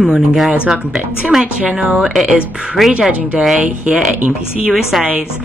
morning guys, welcome back to my channel. It is prejudging day here at NPC USA's.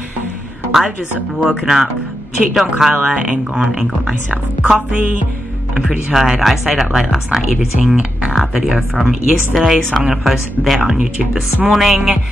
I've just woken up, checked on Kyla and gone and got myself coffee. I'm pretty tired. I stayed up late last night editing a video from yesterday so I'm going to post that on YouTube this morning.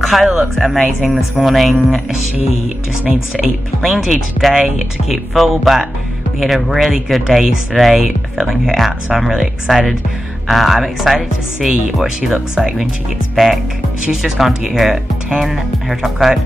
Kyla looks amazing this morning. She just needs to eat plenty today to keep full but we had a really good day yesterday filling her out so I'm really excited. Uh, I'm excited to see what she looks like when she gets back. She's just gone to get her tan, her top coat,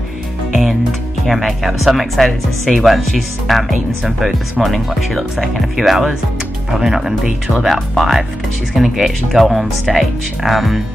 and hair makeup. So I'm excited to see once she's um, eaten some food this morning what she looks like in a few hours. Probably not going to be till about 5 that she's going to actually go on stage. Um,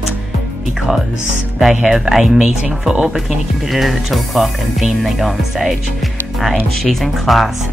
because they have a meeting for all bikini competitors at 2 o'clock and then they go on stage. Uh, and she's in class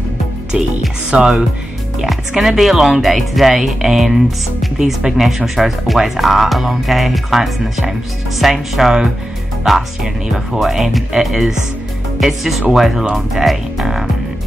D. So yeah, it's going to be a long day today, and these big national shows always are a long day. Clients in the same same show last year and the year before, and it is it's just always a long day. Um,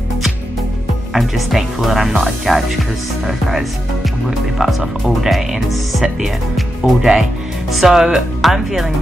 I'm just thankful that I'm not a judge because those guys work their butts off all day and sit there all day. So I'm feeling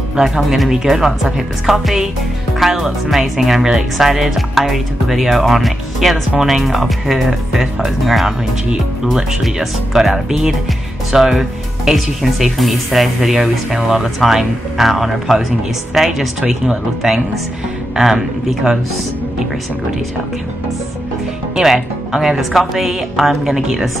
like I'm going to be good once I've had this coffee. Kyla looks amazing and I'm really excited. I already took a video on here this morning of her first posing around when she literally just got out of bed. So as you can see from yesterday's video, we spent a lot of time uh, on her posing yesterday, just tweaking little things um, because every single detail counts. Anyway, I'm gonna have this coffee, I'm gonna get this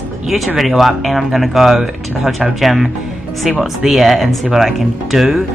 YouTube video up and I'm gonna go to the hotel gym, see what's there and see what I can do.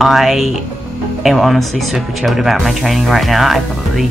I am honestly super chilled about my training right now. I probably,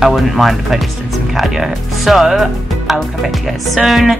I wouldn't mind if I just did some cardio. So, I will come back to you guys soon.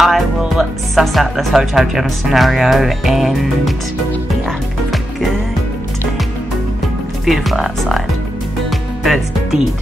I will suss out this hotel gym scenario and yeah, a good day. It's beautiful outside, but it's dead.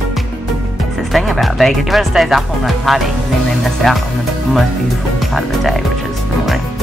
It's this thing about Vegas. Everyone stays up all night partying and then they miss out on the most beautiful part of the day, which is the morning.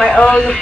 My own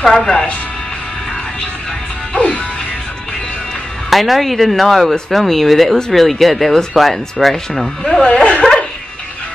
progress. I know you didn't know I was filming you, but that was really good. That was quite inspirational. Really?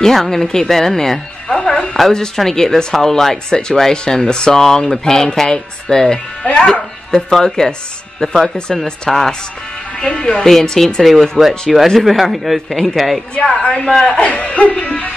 yeah, I'm gonna keep that in there. Okay. I was just trying to get this whole like situation, the song, the pancakes, the yeah. the, the focus, the focus in this task. Thank you. The intensity with which you are devouring those pancakes. Yeah, I'm, uh,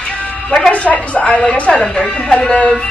like I said, cause I, like I said, I'm very competitive,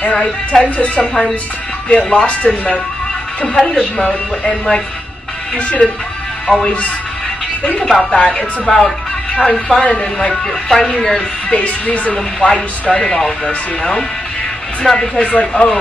and I tend to sometimes get lost in the competitive mode, and like, you shouldn't always think about that. It's about having fun and like finding your base reason of why you started all of this, you know? It's not because like, oh,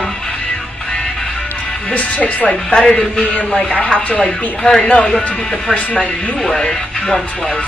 this chick's like better than me and like I have to like beat her. No, you have to beat the person that you were once was.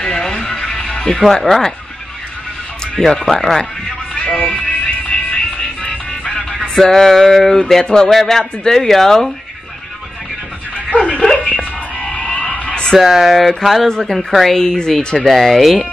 You know? You're quite right. You're quite right. So So that's what we're about to do, y'all. So Kyla's looking crazy today.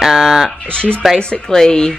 Uh, she's basically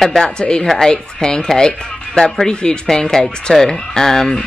about to eat her eighth pancake. They're pretty huge pancakes too. Um,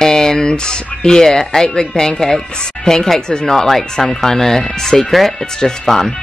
and yeah, eight big pancakes. Pancakes is not like some kind of secret. It's just fun,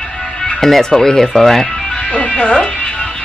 and that's what we're here for, right? uh-huh.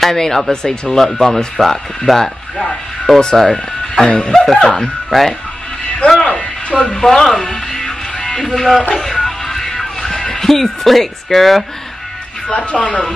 I mean, obviously to look bomb as fuck, but Yeah. also, I mean, for fun, right? Oh, so it's bomb. Even though you flex, girl. flex on them.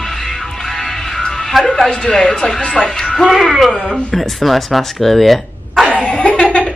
How do you guys do it? It's like just like It's the most muscular there.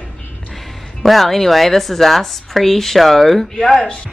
Well, anyway, this is us pre-show. Yes.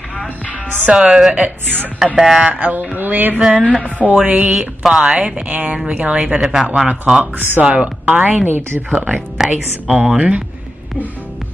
So it's about 11.45 and we're going to leave at about 1 o'clock. So I need to put my face on.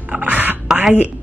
I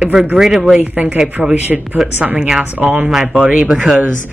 regrettably think I probably should put something else on my body because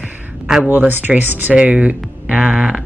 I wore this dress to uh,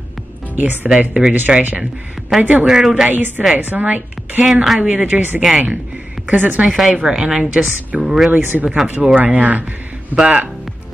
yesterday for the registration. But I didn't wear it all day yesterday, so I'm like, can I wear the dress again? Because it's my favourite and I'm just really super comfortable right now. But,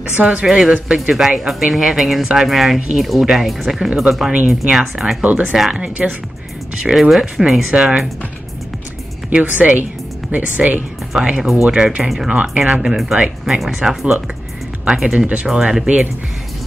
so it's really this big debate I've been having inside my own head all day because I couldn't bother finding anything else and I pulled this out and it just, just really worked for me. So, you'll see. Let's see if I have a wardrobe change or not. And I'm gonna like make myself look like I didn't just roll out of bed.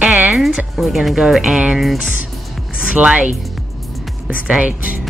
And we're gonna go and slay the stage.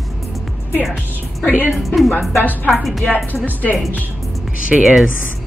Yes. Bringing my best package yet to the stage. She is.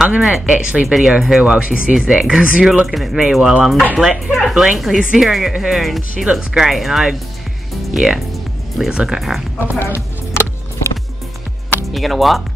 I'm gonna actually video her while she says that because you're looking at me while I'm bla blankly staring at her and she looks great and I, yeah, let's look at her. Okay. You gonna what?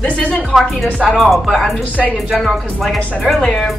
This isn't cockiness at all, but I'm just saying in general because like I said earlier,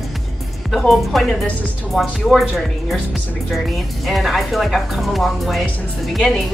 the whole point of this is to watch your journey, your specific journey, and I feel like I've come a long way since the beginning,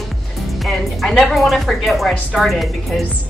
and I never want to forget where I started because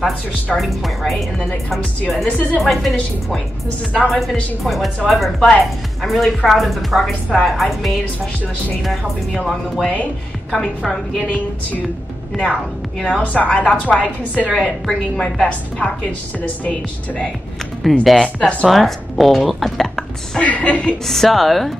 that's your starting point, right? And then it comes to, and this isn't my finishing point. This is not my finishing point whatsoever, but I'm really proud of the progress that I've made, especially with Sheena helping me along the way, coming from beginning to now, you know? So I, that's why I consider it bringing my best package to the stage today. That's, That's what it's all about. so,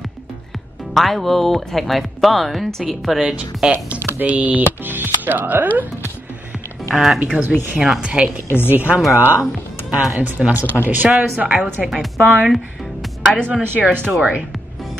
I will take my phone to get footage at the show uh, because we cannot take the camera uh, into the Muscle Contest show. So, I will take my phone. I just want to share a story.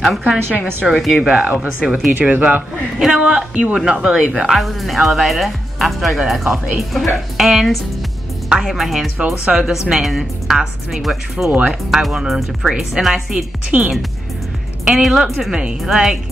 I'm kind of sharing the story with you, but obviously with YouTube as well. You know what? You would not believe it. I was in the elevator after I got our coffee, Okay. and I had my hands full, so this man asked me which floor I wanted him to press, and I said 10. And he looked at me like,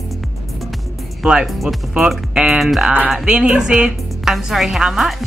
like, what the fuck? And uh, then he said, I'm sorry, how much?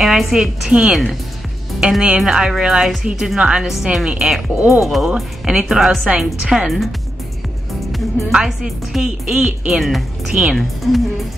And I said 10. And then I realized he did not understand me at all, and he thought I was saying tin. I said T-E-N, 10.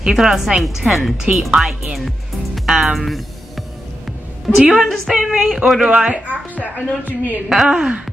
He thought I was saying tin, T-I-N. Um, do you understand me, or do The I? accent, I know what you mean. Ah,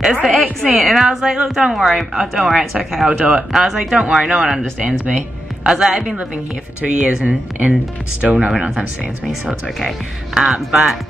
it's the accent, understand. and I was like, look, don't worry, oh, don't worry, it's okay, I'll do it. I was like, don't worry, no one understands me. I was like, I've been living here for two years, and and still no one understands me, so it's okay. Um, but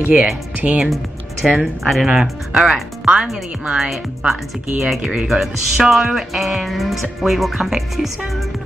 yeah, 10, 10, I don't know. All right, I'm gonna get my butt into gear, get ready to go to the show, and we will come back to you soon.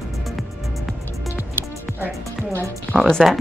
Alright, anyway. What was that?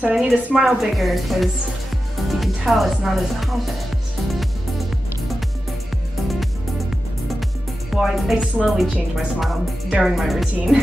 So I need to smile bigger because you can tell it's not as confident. Well, I, I slowly change my smile during my routine.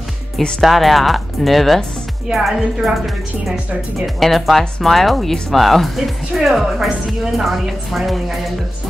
You start out nervous, yeah, and then throughout the routine, I start to get like. and if I smile, you smile. it's true. If I see you in the audience smiling, I end up smiling.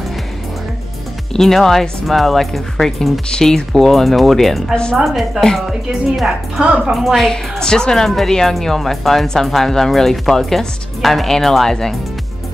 You know I smile like a freaking cheese ball in the audience. I love it though. it gives me that pump. I'm like. It's just when I'm oh. videoing you on my phone, sometimes I'm really focused. I'm analyzing.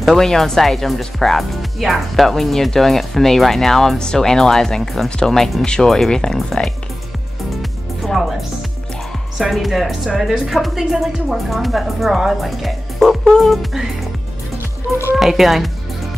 But when you're on stage, I'm just proud. Yeah. But when you're doing it for me right now, I'm still analyzing because I'm still making sure everything's like. Flawless. Yeah. So I need to. So there's a couple things I'd like to work on, but overall, I like it. Whoop, whoop. How you feeling?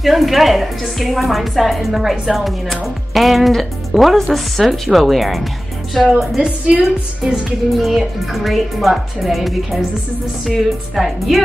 Feeling good. Just getting my mindset in the right zone, you know. And what is the suit you are wearing? So this suit is giving me great luck today because this is the suit that you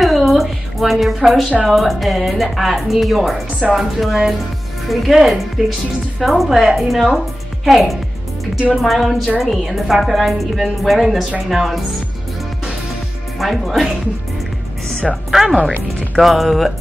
won your pro show in at New York. So I'm feeling pretty good. Big shoes to fill, but you know, hey, doing my own journey and the fact that I'm even wearing this right now, it's mind blowing. So I'm all ready to go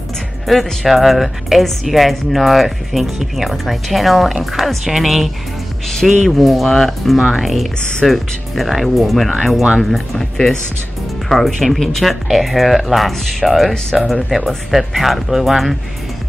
to the show. As you guys know, if you've been keeping up with my channel and Kyla's journey, she wore my suit that I wore when I won my first pro championship at her last show. So that was the powder blue one.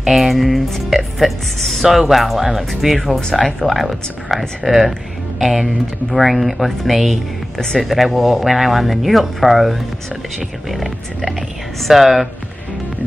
And it fits so well and looks beautiful. So I thought I would surprise her and bring with me the suit that I wore when I won the New York Pro so that she could wear that today. So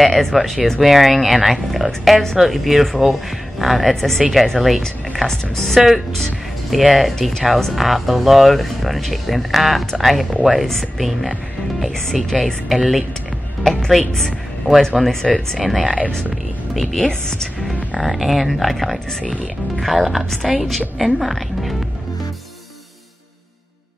that is what she is wearing and I think it looks absolutely beautiful. Um, it's a CJ's Elite custom suit. Their details are below if you want to check them out. I have always been a CJ's Elite athlete, always worn their suits and they are absolutely the best. Uh, and I can't wait to see Kyla upstage in mine.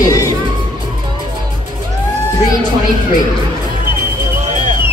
323,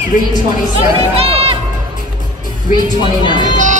327, 329.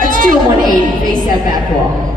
Let's do a 180, face that back wall.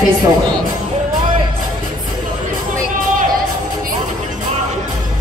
Forward.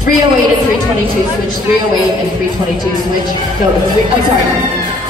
308 and 322 switch, 308 and 322 switch. No, three, I'm sorry,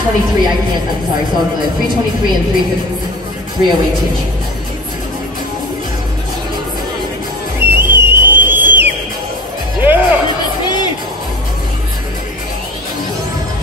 23, I can't, I'm sorry. So the 323 and 308 switch.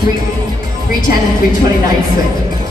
Three, 310 and 329 switch.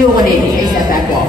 Do a 180, face that back wall.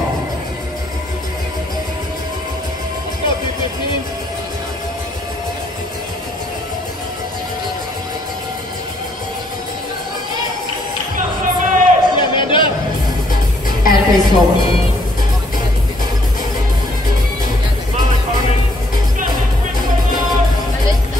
And face forward.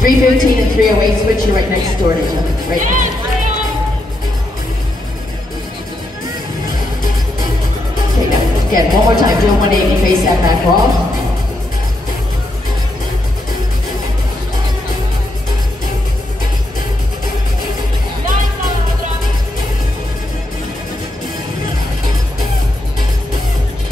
Three fifteen and three oh eight, switch you right next door to each other, right? Again, one more time, do a one eighty, face that back wall.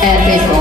And face forward.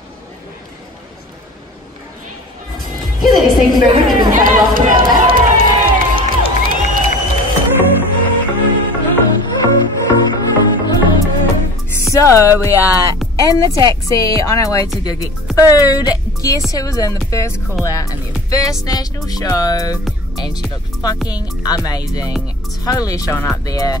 So we are in the taxi on our way to go get food. Guess who was in the first call out in their first national show? And she looked fucking amazing. Totally showing up there.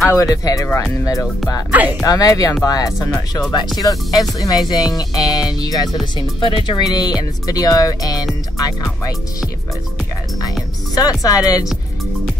I would have had her right in the middle, but maybe, or uh, maybe I'm biased, I'm not sure. But she looked absolutely amazing, and you guys would have seen the footage already in this video, and I can't wait to share photos with you guys. I am so excited.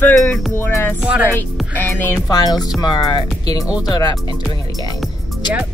Food, water, Water. sleep, and then finals tomorrow. Getting all dolled up and doing it again. Yep.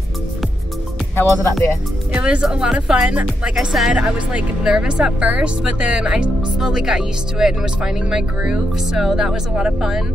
How was it up there? It was a lot of fun. Like I said, I was like nervous at first, but then I slowly got used to it and was finding my groove. So that was a lot of fun.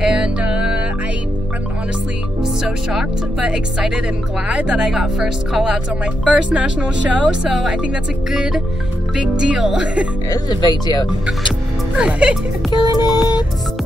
And uh, I, I'm honestly so shocked, but excited and glad that I got first call outs on my first national show. So I think that's a good, big deal. It is a big deal. Killing it.